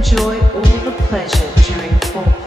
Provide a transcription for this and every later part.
enjoy all the pleasure during foreplay.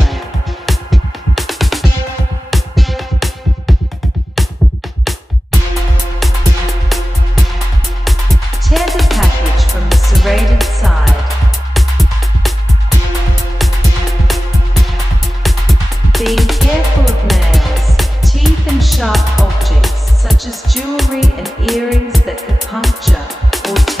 sharp objects such as jewelry and earrings that could puncture or tear.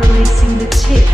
releasing the tip.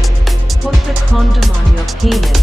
Put the condom on your penis.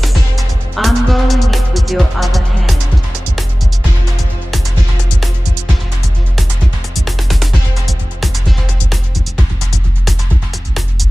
Unrolling it with your other hand.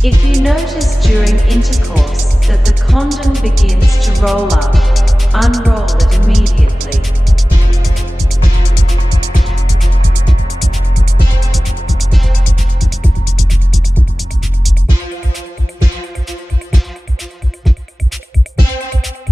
If you notice during intercourse,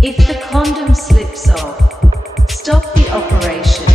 If the condom slips off, stop the operation,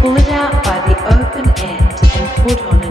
pull it out by the open end and put on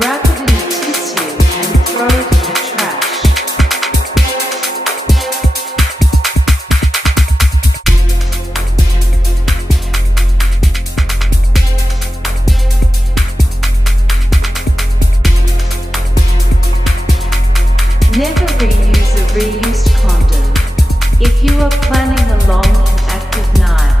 are planning a long and active night,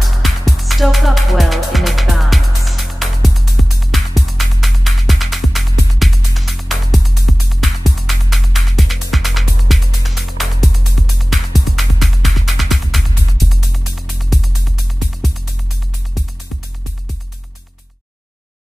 stock up well in advance.